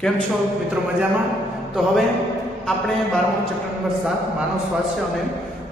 કેમ છો મિત્રો મજામાં? તો હવે આપણે બારમું ચેપ્ટર નંબર સાત, માનવ સ્વાસ્થ્ય અને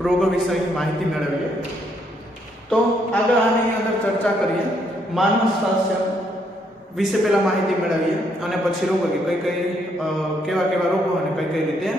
રોગો વિષયની માહિતી મેળવીએ. તો આગળ આની અંદર ચર્ચા કરીએ. માનવ સ્વાસ્થ્ય વિશે પહેલા માહિતી મેળવીએ અને પછી રોગો કે કઈ કઈ કેવા કેવા રોગો અને કઈ કઈ રીતે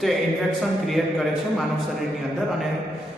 તે ઇન્ફેક્શન ક્રિએટ કરે છે માનવ શરીરની અંદર અને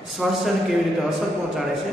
સ્વાસ્થ્યને કેવી રીતે અસર પહોંચાડે છે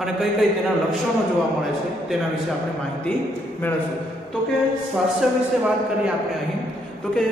અને કઈ કઈ તેના લક્ષણો જોવા મળે છે, તેના વિશે આપણે માહિતી મેળવશું. તો કે સ્વાસ્થ્ય વિશે વાત કરીએ આપણે અહીં. તો કે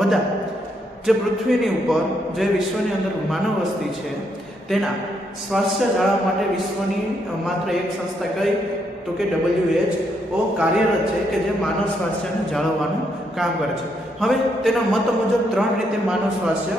બધા જે પૃથ્વીની ઉપર, જે વિશ્વની અંદર માનવ વસ્તી છે, તેના સ્વાસ્થ્ય જાળવવા માટે વિશ્વની માત્ર એક સંસ્થા કઈ? તો કે ડબલ્યુએચઓ કાર્યરત છે, કે જે માનવ સ્વાસ્થ્યને જાળવવાનું કામ કરે છે. હવે તેના મત મુજબ ત્રણ રીતે માનવ સ્વાસ્થ્ય,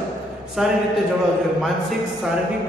સારી રીતે જળવાવું જોઈએ માનસિક, શારીરિક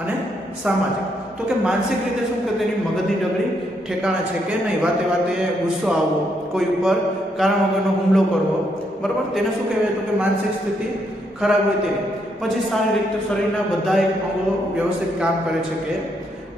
અને સામાજિક. તો કે માનસિક રીતે શું કે તેની મગજની ડગરી ઠેકાણે છે કે નહીં? વાતે વાતે ગુસ્સો આવવો, કોઈ ઉપર કારણ વગરનો હુમલો કરવો. બરાબર? તેને શું કહેવાય તો કે માનસિક સ્થિતિ ખરાબ હોય તેની પછી શારીરિક તો શરીરના બધા અંગો વ્યવસ્થિત કામ કરે છે કે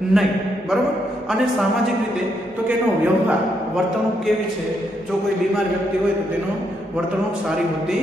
નહીં. બરાબર? અને સામાજિક રીતે તો કે એનો વ્યવહાર, વર્તણૂક કેવી છે? જો કોઈ બીમાર વ્યક્તિ હોય તો તેનો વર્તણૂક સારી હોતી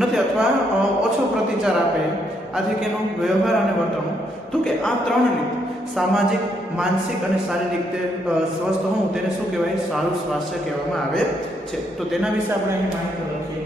નથી અથવા ઓછો પ્રતિચાર આપે આથી કે એનો વ્યવહાર અને વર્તણૂક. તો કે આ ત્રણ રીત સામાજિક, માનસિક અને શારીરિક રીતે સ્વસ્થ હોવું તેને શું કહેવાય? સારું સ્વાસ્થ્ય કહેવામાં આવે છે. તો તેના વિશે આપણે અહીં માહિતી લખીએ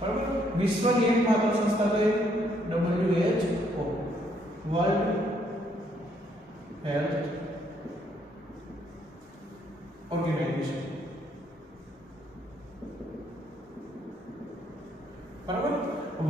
બરાબર? વિશ્વની એકમાત્ર સંસ્થા કઈ WHO વર્લ્ડ હેલ્થ ઓર્ગેનાઇઝેશન બરાબર?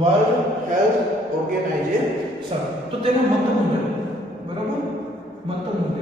વર્લ્ડ હેલ્થ ઓર્ગેનાઇઝેશન તો તેનું મત મુજબ બરાબર? મત મુજબ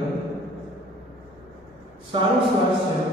સારું સ્વાસ્થ્ય.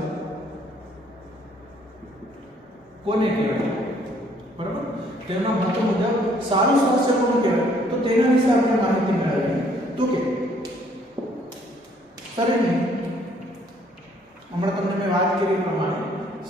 કોને કહેવાય? બરાબર? તેના મત મુજબ સારું સ્વાસ્થ્ય કોને કહેવાય? તો તેના વિશે આપણે માહિતી મેળવીએ. તો કે, શરીરની. હમણાં તમને મેં વાત કરી પ્રમાણે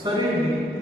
શરીરની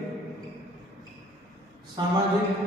સામાજિક,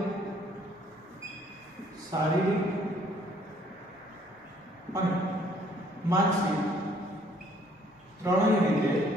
શારીરિક અને માનસિક ત્રણેય રીતે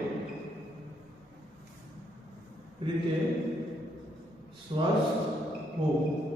રીતે સ્વસ્થ હોવું.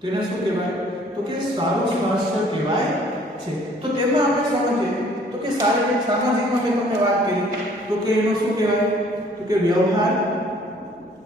તેને શું કહેવાય? તો કે સારું સ્વાસ્થ્ય કહેવાય છે. તો તેમાં આપણે સમજીએ, તો કે શારીરિક, સામાજિકમાં મેં તમને વાત કરી. તો કે એનો શું કહેવાય? તો કે વ્યવહાર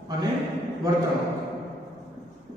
અને વર્તણૂક.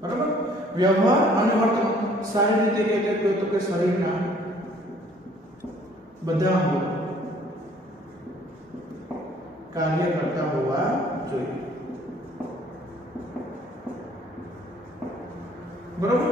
બરાબર? વ્યવહાર અને વર્તન. સારી રીતે કહીએ તો તો કે શરીરના બધા અંગો કાર્ય કરતા હોવા જોઈએ. બરોબર?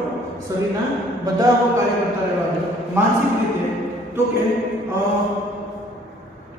શરીરના બધા અંગો કાર્ય કરતા રહેવા જોઈએ. માનસિક રીતે તો કે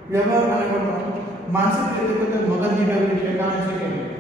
વ્યવહાર અને વર્તન. માનસિક રીતે મગજની ડગરી ઠેકાણે છે કે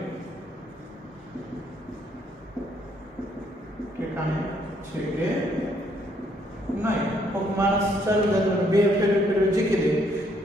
માણસ ચાલુ જાય બે ફેર ફેર જીકી દે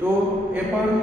તો એ પણ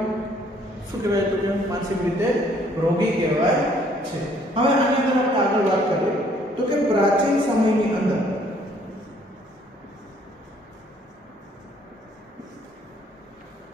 શું કહેવાય તો કે માનસિક રીતે રોગી કહેવાય છે હવે આની અંદર આપણે આગળ વાત કરીએ તો કે પ્રાચીન સમયની અંદર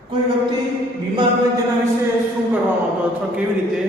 કોઈ વ્યક્તિ બીમાર હોય તેના વિશે શું કરવામાં આવતું અથવા કેવી રીતે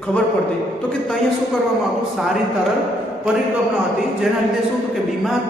ખબર પડતી તો કે ત્યાં શું કરવામાં આવતું સારી તરલ પરિકલ્પના હતી જેના લીધે શું હતું કે બીમાર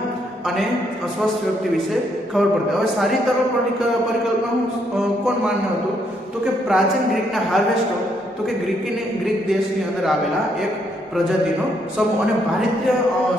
અને અસ્વસ્થ વ્યક્તિ વિશે ખબર પડતી. હવે સારી તરલ પરિક- પરિકલ્પના હું, કોણ માન્ય હતું? તો કે પ્રાચીન ગ્રીકના હાર્વેસ્ટો તો કે ગ્રીકીને ગ્રીક દેશની અંદર આવેલા એક પ્રજાતિનો સમૂહ અને ભારતીય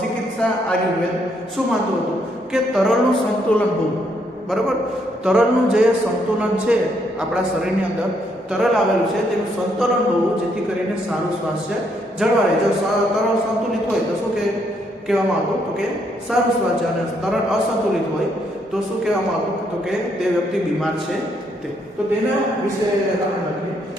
ચિકિત્સા આયુર્વેદ શું માનતું હતું? કે તરલનું સંતુલન હોવું. બરાબર? તરલનું જે સંતુલન છે આપણા શરીરની અંદર તરલ આવેલું છે તેનું સંતુલન હોવું જેથી કરીને સારું સ્વાસ્થ્ય જળવાય. જો તરલ સંતુલિત હોય તો શું કે કહેવામાં આવતું તો કે સારું સ્વાસ્થ્ય અને તરણ અસંતુલિત હોય, તો શું કહેવામાં આવતું તો કે તે વ્યક્તિ બીમાર છે તે. તો તેના વિશે આપણે લખીએ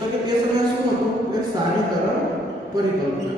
તો કે તે સમયે શું હતું? કે સારી તરણ પરિકલ્પના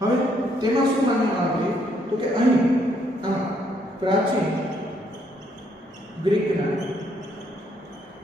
હવે તેમાં શું માનવામાં આવે તો કે અહીં, આ પ્રાચીન ગ્રીકના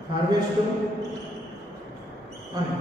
હાર્વેસ્ટો અને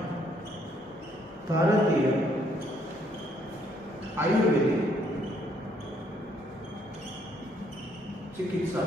ભારતીય આયુર્વેદિક ચિકિત્સા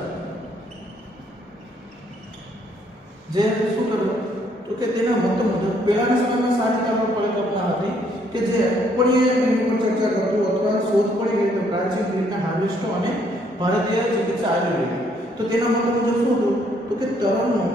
જે શું કર્યું તો કે તેના મત મુજબ પહેલાના સમયમાં સારી તરફ પરિકલ્પના હતી કે જે કોણીએ એની પર ચર્ચા કરતું અથવા શોધ પડી ગઈ તો પ્રાચીન ગ્રીકના હાર્વેસ્ટો અને ભારતીય ચિકિત્સા આયુર્વેદ તો તેના મત મુજબ શું હતું? તો કે તરણનું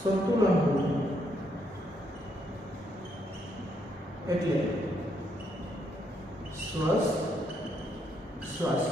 સંતુલન હોવું એટલે શ્વાસ શ્વાસ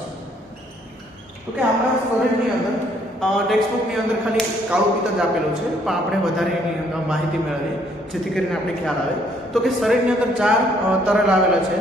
તો કે આપણા શરીરની અંદર ટેક્સ્ટબુકની અંદર ખાલી કાળું પિત્ત જ આપેલું છે, પણ આપણે વધારે એની માહિતી મેળવીએ, જેથી કરીને આપણે ખ્યાલ આવે. તો કે શરીરની અંદર ચાર તરલ આવેલા છે,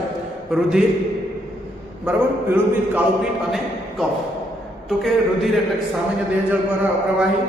રુધિર, બરાબર? પીળું પિત્ત કાળું પિત્ત અને કફ. તો કે રુધિર એટલે સામાન્ય દેહજળ પર પ્રવાહી,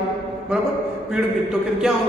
બરાબર? પીળું પિત્ત તો કે ક્યાં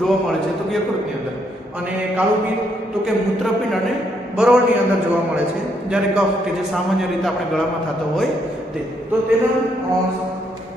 જોવા મળે છે, તો કે યકૃતની અંદર. અને કાળું પિત્ત તો કે મૂત્રપિંડ અને બરોળની અંદર જોવા મળે છે. જ્યારે કફ કે જે સામાન્ય રીતે આપણે ગળામાં થતો હોય તે. તો તેના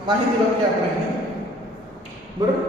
માહિતી લખી આપણે અહીં બરાબર?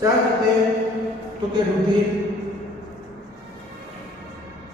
ચાર રીતે તો કે રુધિર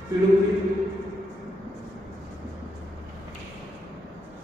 પીળું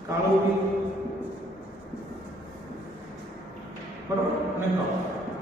કાળું બરાબર? અને કફ.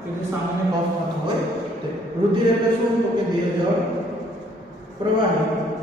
કે જે સામાન્ય કફ થતો હોય તે. રુધિર એટલે શું? તો કે દેહ, જળ. પ્રવાહી.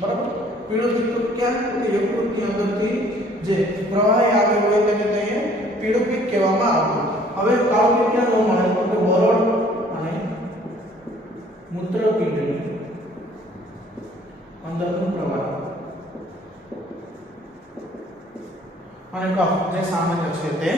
બરાબર? પીળું તો ક્યાં? કે યકૃતની અંદરથી જે પ્રવાહી આવે હોય તેને તેને પીળું પિત્ત કહેવામાં આવતું હવે કાળું પિત્ત ક્યાં જોવા મળે? તો કે બરોળ અને મૂત્રપિંડની અંદરનું પ્રવાહ. અને કફ, જે સામાન્ય છે તે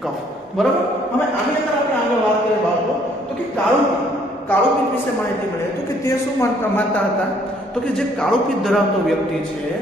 કફ. બરાબર? હવે આની અંદર આપણે આગળ વાત કરીએ બાળકો. તો કે કાળું કાળું પિત્ત વિશે માહિતી મળે તો કે તે શું માનતા માનતા હતા? તો કે જે કાળું પિત્ત ધરાવતો વ્યક્તિ છે,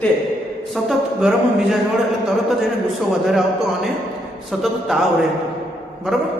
તે સતત ગરમ મિજાજ વાળો એટલે તરત જ એને ગુસ્સો વધારે આવતો અને સતત તાવ રહેતો. બરાબર?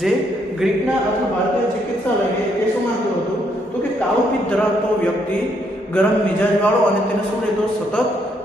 જે ગ્રીકના અથવા ભારતીય ચિકિત્સાલયે એ શું માનતું હતું, તો કે કાળું પિત્ત ધરાવતો વ્યક્તિ ગરમ મિજાજવાળો અને તેને શું રહેતો? સતત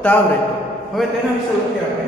તાવ રહેતો. હવે તેના વિશે લખીએ આપણે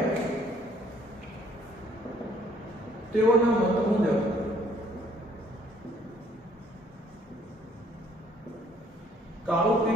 તેઓના મત મુજબ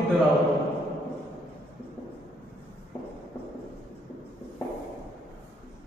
ધરાવતો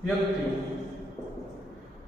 વ્યક્તિ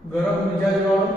ગરમ મિજાજ વાળો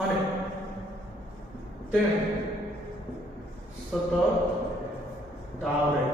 અને તેને સતત તાવ રહે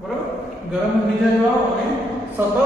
બરાબર ગરમ મિજાજ વાળો અને સતત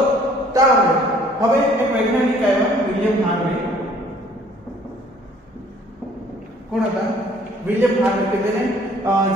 તાવ રહે હવે એક વૈજ્ઞાનિક આવ્યા વિલિયમ હાર્વે કોણ હતા? વિલિયમ હાર્ટ કે તેને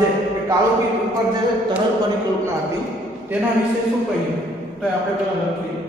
જે કાળો પિત્ત ઉપર જે તરલ પરિકલ્પના હતી, તેના વિશે શું કહ્યું? તો આપણે પહેલા લખીએ.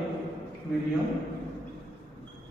વિલિયમ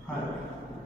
હાર્ટ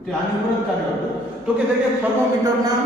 તે આની ઉપર કાર્ય હતું. તો કે તે કે થર્મોમીટરના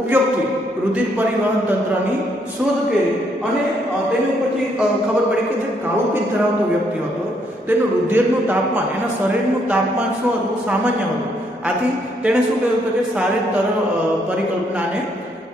ઉપયોગથી રુધિર પરિવહન તંત્રની શોધ કરી અને તેની ઉપરથી ખબર પડી કે જે કાળું પિત્ત ધરાવતો વ્યક્તિ હતો, તેનું રુધિરનું તાપમાન, એના શરીરનું તાપમાન શું હતું? સામાન્ય હતું. આથી તેણે શું કહ્યું હતું કે સારી તરલ અ, પરિકલ્પનાને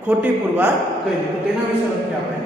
ખોટી પુરવાર કરી તો તેના વિશે લખીએ આપણે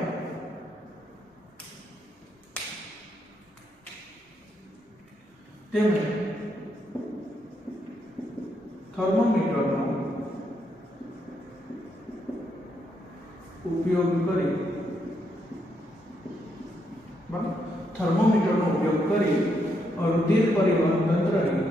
તેમણે થર્મોમીટરનો ઉપયોગ કરી બરાબર? થર્મોમીટરનો ઉપયોગ કરી રુધિર પરિવહન તંત્રની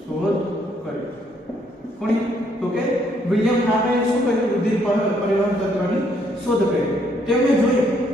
શોધ કરી કોણે તો કે વિલિયમ હાર્વે શું પર- પરિવહન તત્વની શોધ કરી. તેમણે જોયું.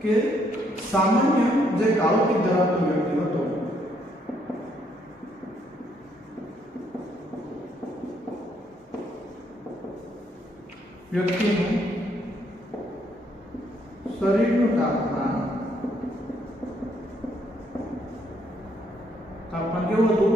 કે સામાન્ય જે કાળો પિત્ત ધરાવતો વ્યક્તિ હતો, વ્યક્તિનું શરીરનું તાપમાન તાપમાન કેવું હતું?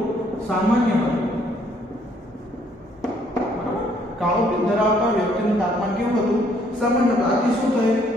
સામાન્ય હતું બરાબર? કાળો પિત્ત ધરાવતા વ્યક્તિનું તાપમાન કેવું હતું સામાન્ય હતું આથી શું થયું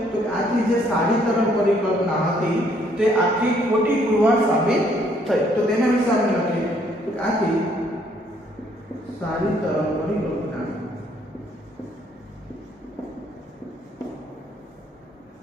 આથી જે સારી તરફ પરિકલ્પના હતી તે આખી ખોટી પુરવાર સાબિત થઈ. તો તેના વિશે આપણે લખીએ આખી કે સારી તરફ પરિકલ્પના.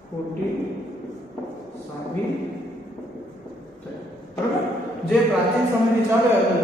ખોટી સાબિત થઈ. બરાબર? જે પ્રાચીન સમયથી ચાલે હતો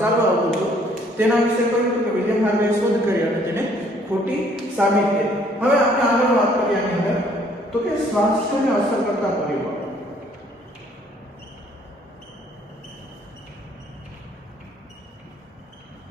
ચાલુ આવતું હતું, તેના વિશે કહ્યું હતું કે વિલિયમ હાર્વે શોધ કરી અને તેને ખોટી સાબિત કરી. હવે આપણે આગળ વાત કરીએ આની અંદર. તો કે સ્વાસ્થ્યને અસર કરતા પરિબળો.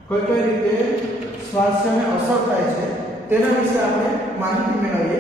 કોઈ કઈ રીતે સ્વાસ્થ્યને અસર થાય છે, તેના વિશે આપણે માહિતી મેળવીએ.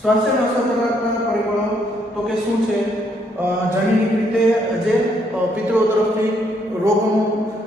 સ્વાસ્થ્યને અસર કરતા પરિબળો તો કે શું છે? જનીનિક રીતે જે પિતૃઓ તરફથી રોગનું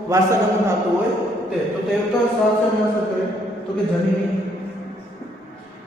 વારસાગત થતું હોય તે, તો તે તો સ્વાસ્થ્યને અસર કરે. તો કે જનીનિક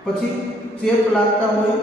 પછી ચેપ લાગતા હોય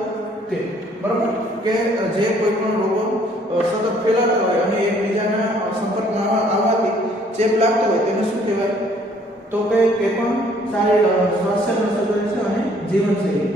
તે બરાબર? કે જે કોઈ પણ રોગો અ, સતત ફેલાતા હોય અને એકબીજાના સંપર્કમાં આવવા- આવવાથી ચેપ લાગતો હોય તેને શું કહેવાય? તો કે તે પણ સારી અ, સ્વાસ્થ્યને અસર કરે છે અને જીવનશૈલી.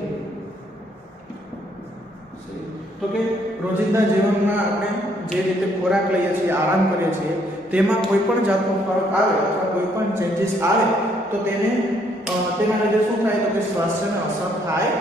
તો કે રોજિંદા જીવનમાં આપણે જે રીતે ખોરાક લઈએ છીએ આરામ કરીએ છીએ તેમાં કોઈ પણ જાતનો ફરક આવે અથવા કોઈ પણ ચેન્જીસ આવે તો તેને અ, તેના લીધે શું થાય તો કે સ્વાસ્થ્યને અસર થાય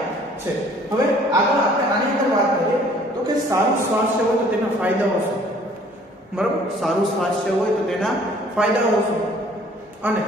છે. હવે આગળ આપણે આની અંદર વાત કરીએ તો કે સારું સ્વાસ્થ્ય હોય તો તેના ફાયદાઓ શું? બરાબર? સારું સ્વાસ્થ્ય હોય તો તેના ફાયદાઓ શું? અને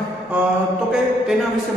તો કે તેના વિશે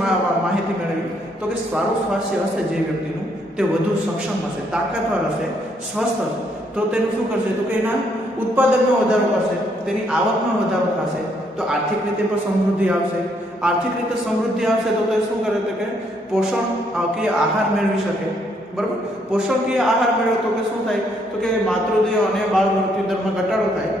માહિતી મેળવી તો કે સારું સ્વાસ્થ્ય હશે જે વ્યક્તિનું, તે વધુ સક્ષમ હશે, તાકાતવાર હશે, સ્વસ્થ હશે. તો તેનું શું કરશે? તો કે એના ઉત્પાદનમાં વધારો કરશે, તેની આવકમાં વધારો થશે, તો આર્થિક રીતે પણ સમૃદ્ધિ આવશે આર્થિક રીતે સમૃદ્ધિ આવશે તો તે શું કરે તો કે પોષણ કે આહાર મેળવી શકે. બરાબર? પોષણકીય આહાર મેળવે તો કે શું થાય? તો કે માતૃદેહ અને બાળ મૃત્યુ દરમાં ઘટાડો થાય.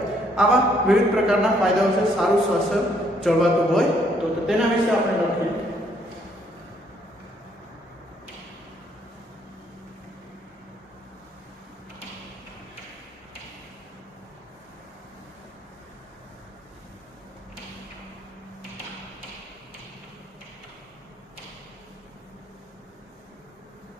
આવા વિવિધ પ્રકારના ફાયદાઓ છે. સારું સ્વાસ્થ્ય જળવાતું હોય તો તેના વિશે આપણે લખીએ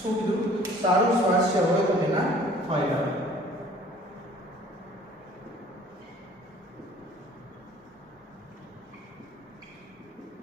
શું કીધું સારું સ્વાસ્થ્ય હોય તો તેના ફાયદા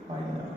ફાયદા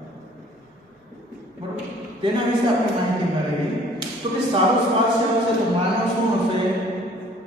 બરોબર તેના વિશે આપણે માહિતી મેળવીએ તો કે સારું સ્વાસ્થ્ય હશે તો માનવ શું હશે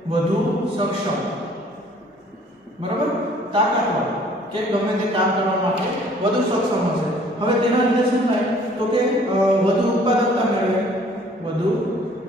વધુ સક્ષમ બરાબર તાકાતવાર કે ગમે તે કામ કરવા માટે વધુ સક્ષમ હશે હવે તેના લીધે શું થાય તો કે અ, વધુ ઉત્પાદકતા મેળવે વધુ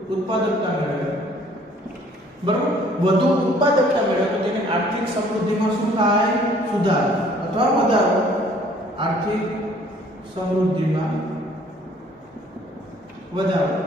ઉત્પાદકતા મેળવે બરાબર વધુ ઉત્પાદકતા મેળવે તો તેની આર્થિક સમૃદ્ધિમાં શું થાય સુધાર અથવા વધારો આર્થિક સમૃદ્ધિમાં વધારો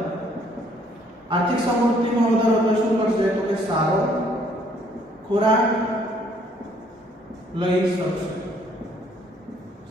આર્થિક સમૃદ્ધિમાં વધારો તો શું કરશે તો કે સારો ખોરાક લઈ શકશે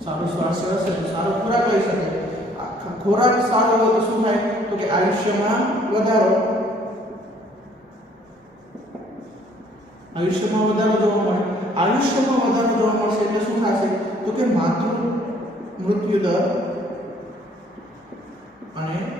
સારું સ્વાસ્થ્ય હશે તો સારો ખોરાક લઈ શકે આ ખોરાક સારો હોય તો શું થાય તો કે આયુષ્યમાં વધારો. આયુષ્યમાં વધારો જોવા મળે. આયુષ્યમાં વધારો જોવા મળશે એટલે શું થશે? તો કે માતૃ મૃત્યુ દર અને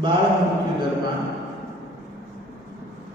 બાળ મૃત્યુ દરમાં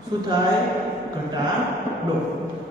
શું થાય? ઘટાડો.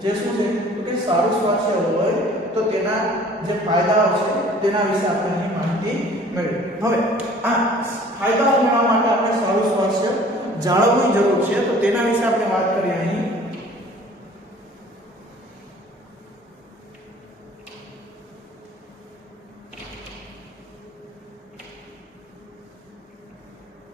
જે શું છે? તો કે સારું સ્વાસ્થ્ય હોય તો તેના જે ફાયદાઓ છે તેના વિશે આપણે અહીં માહિતી હવે આ ફાયદાઓ મેળવવા માટે આપણે સારું સ્વાસ્થ્ય જાળવવાની જરૂર છે. તો તેના વિશે આપણે વાત કરીએ અહીં.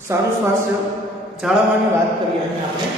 સારું સ્વાસ્થ્ય જાળવવાની વાત કરીએ અહીં આપણે.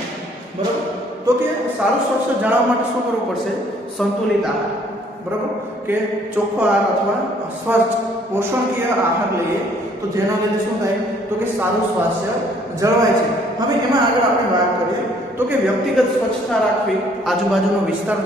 બરોબર? તો કે સારું સ્વાસ્થ્ય જાળવવા માટે શું કરવું પડશે? સંતુલિત આહાર. બરોબર? કે ચોખ્ખો આહાર અથવા સ્વચ્છ, પોષણકીય આહાર લઈએ, તો જેના લીધે શું થાય? તો કે સારું સ્વાસ્થ્ય જળવાય છે. હવે એમાં આગળ આપણે વાત કરીએ, તો કે વ્યક્તિગત સ્વચ્છતા રાખવી, આજુબાજુનો વિસ્તાર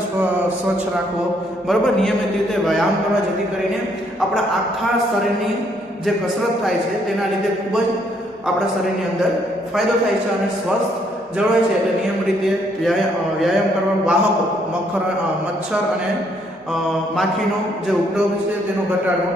સ્વચ્છ રાખવો, બરાબર? નિયમિત રીતે વ્યાયામ કરવા જેથી કરીને આપણા આખા શરીરની જે કસરત થાય છે, તેના લીધે ખૂબ જ આપણા શરીરની અંદર ફાયદો થાય છે અને સ્વસ્થ જળવાય છે. એટલે નિયમ રીતે વ્યાયામ કરવા, વાહકો, મખર મચ્છર અને માખીનો જે ઉપદ્રવ છે તેનો ઘટાડવો.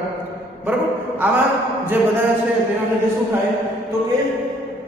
બરાબર? આવા જે બધા છે, તેના લીધે શું થાય? તો કે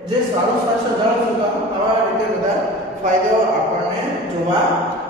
જે સારું સ્વાસ્થ્ય તો આવા રીતે બધા ફાયદાઓ આપણને જોવા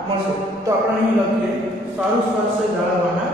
મળશે. તો આપણે અહીં લખીએ, સારું સ્વાસ્થ્ય જાળવવાના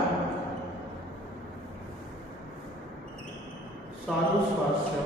સારું સ્વાસ્થ્ય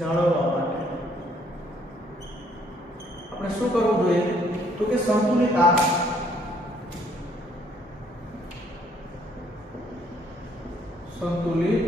જાળવવા માટે. આપણે શું કરવું જોઈએ? તો કે સંતુલિત આહાર સંતુલિત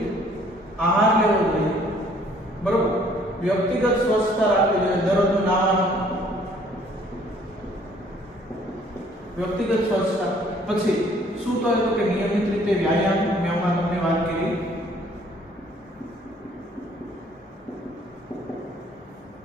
આહાર લેવો જોઈએ બરોબર વ્યક્તિગત સ્વચ્છતા રાખવી જોઈએ દરરોજ નાવાનું વ્યક્તિગત સ્વચ્છતા પછી શું તો તો કે નિયમિત રીતે વ્યાયામ મેં હમણાં તમને વાત કરી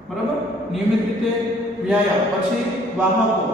બરાબર નિયમિત રીતે વ્યાયામ પછી વાહકો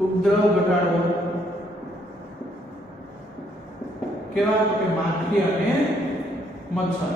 ઉપદ્રવ ઘટાડવો કેવા તો કે માખી અને મચ્છર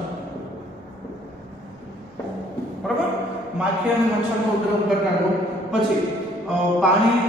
બરાબર માખી અને મચ્છરનો ઉપદ્રવ ઘટાડવો પછી અ, પાણી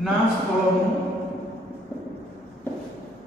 ના સ્થળોનું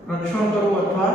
રક્ષણ કરવું અથવા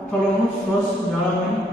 સ્થળોનું સ્વચ્છ જાળવણી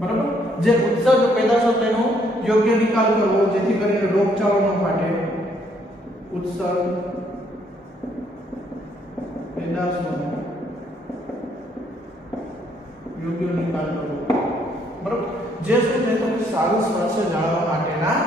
બરાબર? જે ઉત્સર્ગ પેદાશો તેનો યોગ્ય નિકાલ કરવો, જેથી કરીને રોગચાળો ન ફાટે. ઉત્સર્ગ પેદાશો યોગ્ય નિકાલ કરવો. બરાબર? જે શું છે તો સારું સ્વાસ્થ્ય જાળવવા માટેના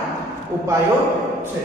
ઉપાયો છે.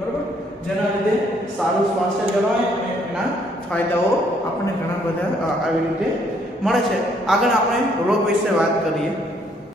બરાબર? જેના લીધે સારું સ્વાસ્થ્ય જળવાય અને એના ફાયદાઓ આપણને ઘણા બધા આવી રીતે મળે છે. આગળ આપણે રોગ વિશે વાત કરીએ.